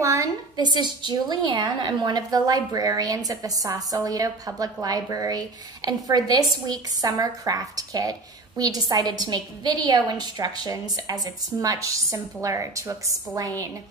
everyone. This is Julianne. I'm one of the librarians at the Sausalito Public Library. And for this week's summer craft kit, we decided to make video instructions as it's much simpler to explain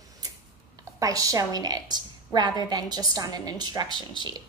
by showing it rather than just on an instruction sheet.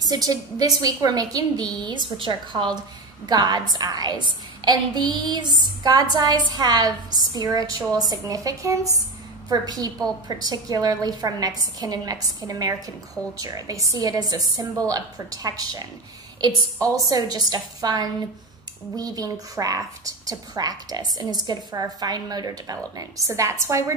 So to, this week we're making these, which are called God's eyes. And these God's eyes have spiritual significance for people, particularly from Mexican and Mexican American culture. They see it as a symbol of protection. It's also just a fun weaving craft to practice and is good for our fine motor development. So that's why we're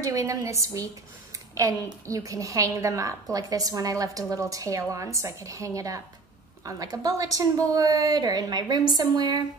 doing them this week. And you can hang them up. Like this one, I left a little tail on so I could hang it up on like a bulletin board or in my room somewhere.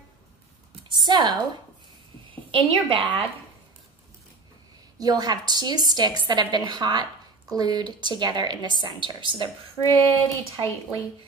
So, in your bag, you'll have two sticks that have been hot glued together in the center. So they're pretty tightly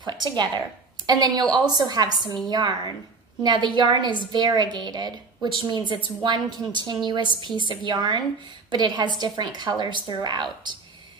put together. And then you'll also have some yarn. Now the yarn is variegated, which means it's one continuous piece of yarn, but it has different colors throughout.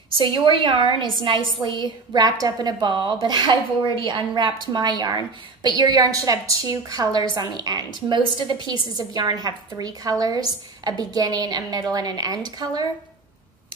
So your yarn is nicely wrapped up in a ball, but I've already unwrapped my yarn. But your yarn should have two colors on the end. Most of the pieces of yarn have three colors, a beginning, a middle, and an end color.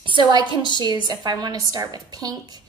So I can choose if I want to start with pink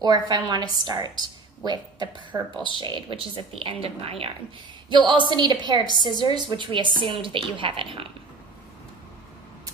or if I want to start with the purple shade, which is at the end of my yarn. You'll also need a pair of scissors, which we assumed that you have at home.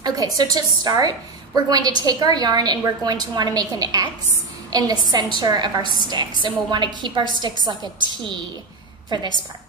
Okay, so to start, we're going to take our yarn and we're going to want to make an X in the center of our sticks. And we'll want to keep our sticks like a T for this part.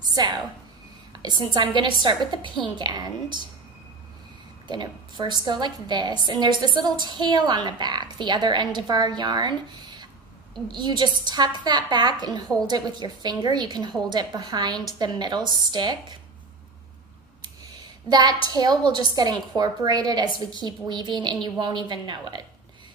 So, since I'm going to start with the pink end, I'm going to first go like this. And there's this little tail on the back, the other end of our yarn. You just tuck that back and hold it with your finger. You can hold it behind the middle stick that tail will just get incorporated as we keep weaving and you won't even know it.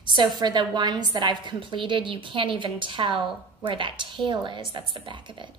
So for the ones that I've completed, you can't even tell where that tail is, that's the back of it,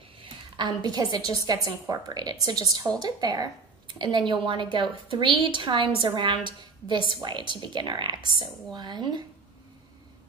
um, because it just gets incorporated. So just hold it there, and then you'll wanna go three times around this way to begin our X. So one,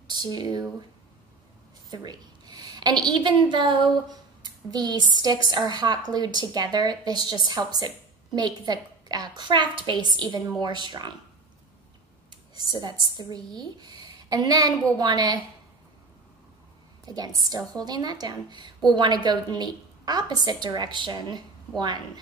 two, three. And even though the sticks are hot glued together, this just helps it make the uh, craft base even more strong. So that's three. And then we'll want to, again, still holding that down, we'll want to go in the opposite direction. One,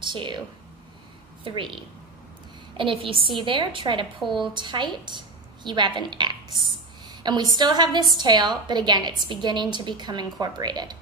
two, three. And if you see there, try to pull tight, you have an X. And we still have this tail, but again, it's beginning to become incorporated.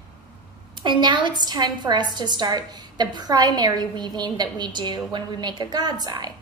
And now it's time for us to start the primary weaving that we do when we make a God's eye.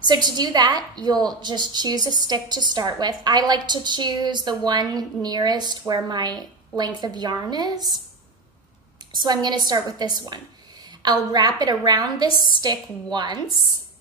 So to do that, you'll just choose a stick to start with. I like to choose the one nearest where my length of yarn is. So I'm gonna start with this one. I'll wrap it around this stick once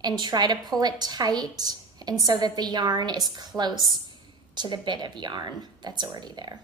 and try to pull it tight and so that the yarn is close to the bit of yarn that's already there.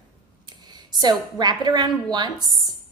So wrap it around once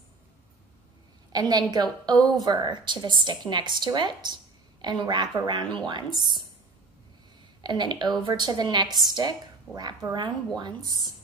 and then go over to the stick next to it and wrap around once. And then over to the next stick, wrap around once.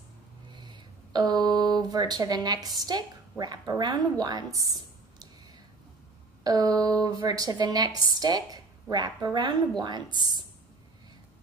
Over to the next stick, wrap around once. Over to the next stick, wrap around once.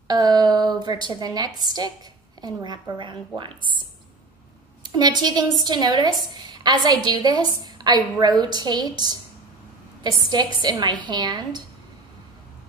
Over to the next stick and wrap around once. Now, two things to notice. As I do this, I rotate the sticks in my hand,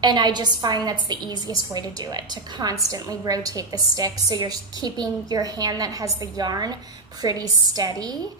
and I just find that's the easiest way to do it, to constantly rotate the sticks so you're keeping your hand that has the yarn pretty steady,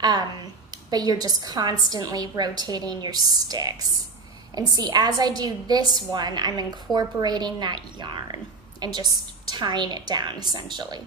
um, but you're just constantly rotating your sticks. And see, as I do this one, I'm incorporating that yarn and just tying it down, essentially.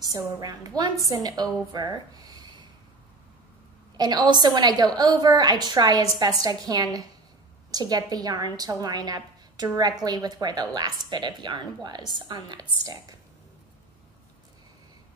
So around once and over. And also when I go over, I try as best I can to get the yarn to line up directly with where the last bit of yarn was on that stick.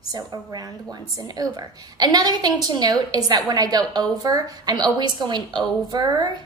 So around once and over. Another thing to note is that when I go over, I'm always going over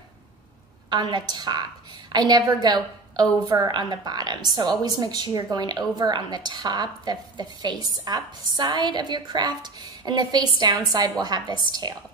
on the top. I never go over on the bottom. So always make sure you're going over on the top, the, the face up side of your craft, and the face down side will have this tail.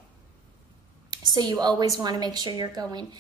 So you always want to make sure you're going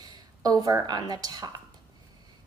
over on the top.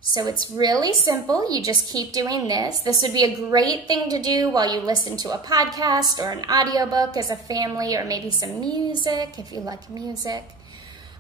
So it's really simple. You just keep doing this. This would be a great thing to do while you listen to a podcast or an audiobook as a family or maybe some music if you like music.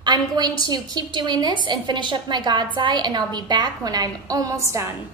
I'm going to keep doing this and finish up my God's Eye and I'll be back when I'm almost done.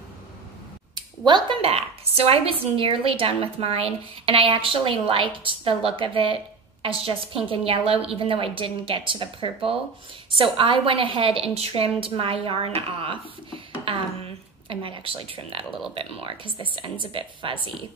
Welcome back. So I was nearly done with mine and I actually liked the look of it as just pink and yellow, even though I didn't get to the purple. So I went ahead and trimmed my yarn off. Um, I might actually trim that a little bit more because this end's a bit fuzzy.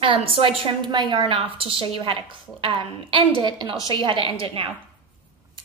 Um, so I trimmed my yarn off to show you how to um, end it, and I'll show you how to end it now.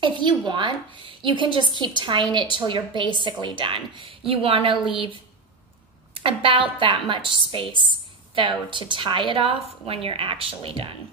If you want, you can just keep tying it till you're basically done. You want to leave about that much space, though, to tie it off when you're actually done.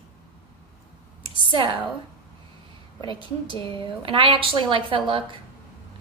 So, what I can do, and I actually like the look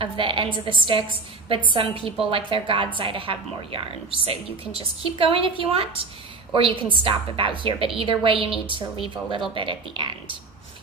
of the ends of the sticks, but some people like their God's Eye to have more yarn. So you can just keep going if you want, or you can stop about here, but either way you need to leave a little bit at the end.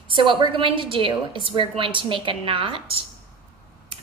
So what we're going to do is we're going to make a knot,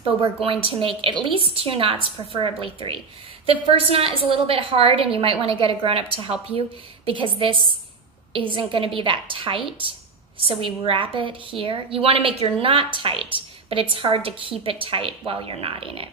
but we're going to make at least two knots, preferably three. The first knot is a little bit hard and you might want to get a grown-up to help you because this isn't going to be that tight. So we wrap it here. You want to make your knot tight, but it's hard to keep it tight while you're knotting it.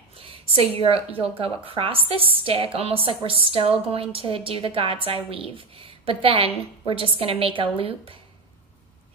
So you will go across this stick, almost like we're still going to do the God's Eye weave. But then we're just going to make a loop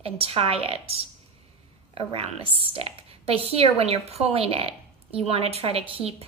and tie it around the stick. But here, when you're pulling it, you want to try to keep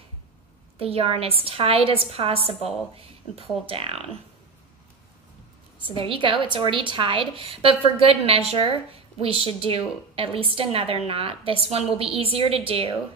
the yarn as tight as possible and pull down. So there you go, it's already tied. But for good measure, we should do at least another knot. This one will be easier to do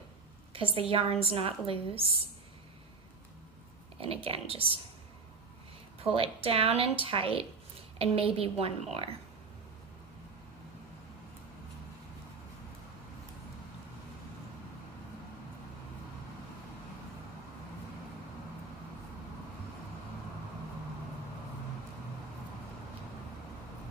because the yarn's not loose. And again, just pull it down and tight and maybe one more.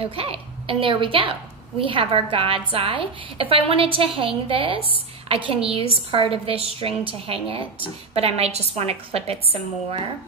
Okay, and there we go. We have our God's Eye. If I wanted to hang this, I can use part of this string to hang it, but I might just want to clip it some more.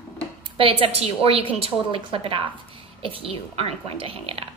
But it's up to you, or you can totally clip it off if you aren't going to hang it up.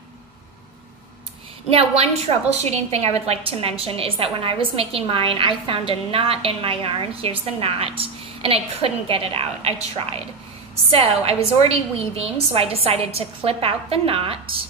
Now, one troubleshooting thing I would like to mention is that when I was making mine, I found a knot in my yarn. Here's the knot, and I couldn't get it out. I tried. So I was already weaving, so I decided to clip out the knot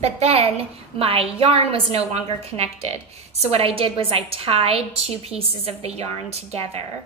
but then my yarn was no longer connected. So what I did was I tied two pieces of the yarn together.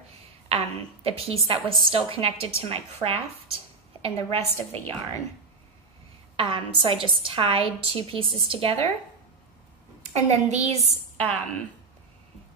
Um, the piece that was still connected to my craft and the rest of the yarn. Um, so I just tied two pieces together. And then these um,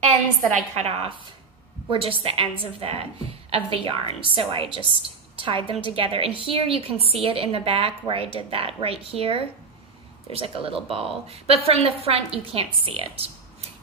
ends that I cut off were just the ends of the, of the yarn. So I just tied them together. And here you can see it in the back where I did that right here. There's like a little ball. But from the front, you can't see it.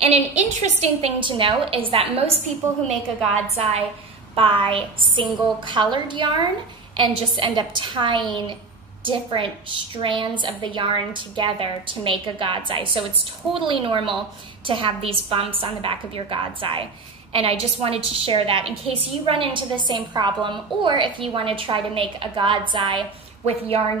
And an interesting thing to note is that most people who make a God's Eye buy single colored yarn and just end up tying different strands of the yarn together to make a God's Eye. So it's totally normal to have these bumps on the back of your God's Eye. And I just wanted to share that in case you run into the same problem or if you want to try to make a God's Eye with yarn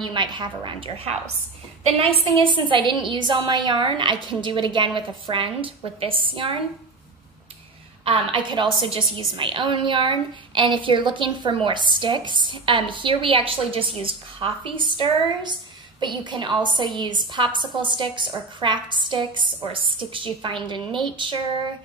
you might have around your house. The nice thing is since I didn't use all my yarn, I can do it again with a friend with this yarn. Um, I could also just use my own yarn. And if you're looking for more sticks, um, here we actually just use coffee stirrers, but you can also use popsicle sticks or craft sticks or sticks you find in nature.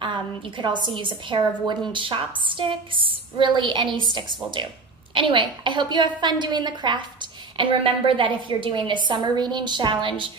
Um, you could also use a pair of wooden chopsticks. Really, any sticks will do. Anyway, I hope you have fun doing the craft. And remember that if you're doing the summer reading challenge,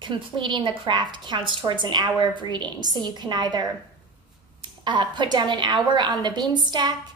completing the craft counts towards an hour of reading. So you can either uh, put down an hour on the Beanstack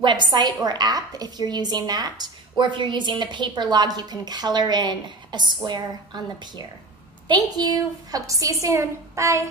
website or app if you're using that, or if you're using the paper log, you can color in a square on the pier. Thank you. Hope to see you soon. Bye.